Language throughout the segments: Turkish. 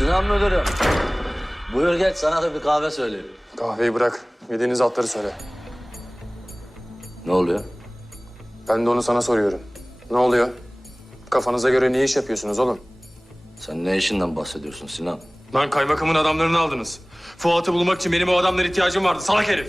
Sinan müdürüm. Buyur geç sana da bir kahve söyleyeyim. Kahveyi bırak. Yediğiniz atları söyle. Ne oluyor? Ben de onu sana soruyorum. Ne oluyor? Kafanıza göre ne iş yapıyorsunuz oğlum? Sen ne işinden bahsediyorsun Sinan? Lan kaymakamın adamlarını aldınız. Fuat'ı bulmak için benim o adamlara ihtiyacım vardı. Salak herif.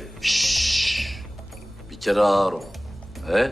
Bir kere ağır ol. He?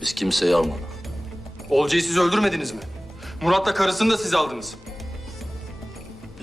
Biz kimseyi almadık. Olcay'ı siz öldürmediniz mi? Murat'la karısını da siz aldınız.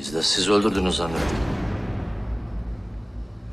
Biz de siz öldürdünüz zannettik.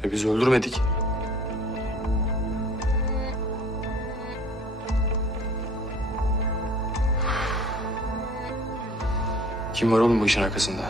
E biz öldürmedik. Kim var oğlum bu işin arkasında?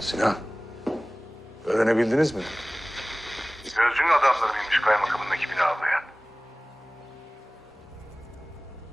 Sinan, öğrenebildiniz mi? Gözcünün adamları mıymış kaymakamındaki bina avlayan?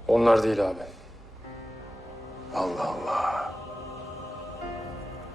Onlar değil abi. Allah Allah.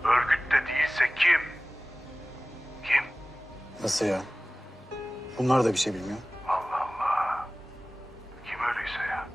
Örgüt de değilse kim? Kim? Nasıl ya? Bunlar da bir şey bilmiyor. Allah Allah. Kim öyleyse ya?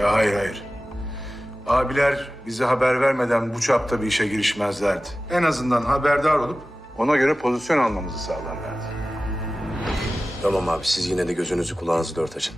Ya hayır hayır. Abiler bize haber vermeden bu çapta bir işe girişmezlerdi. En azından haberdar olup ona göre pozisyon almamızı sağlarlardı. Tamam abi siz yine de gözünüzü kulağınızı dört açın.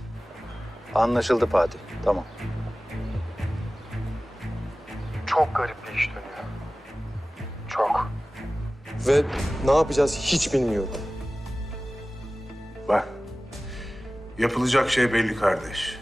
Anlaşıldı Fatih. Tamam. Çok garip bir iş dönüyor. Çok. Ve ne yapacağız hiç bilmiyorum. Bak, yapılacak şey belli kardeş.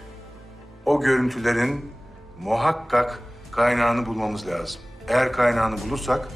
O görüntülerin muhakkak kaynağını bulmamız lazım. Eğer kaynağını bulursak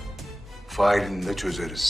failini de çözeriz.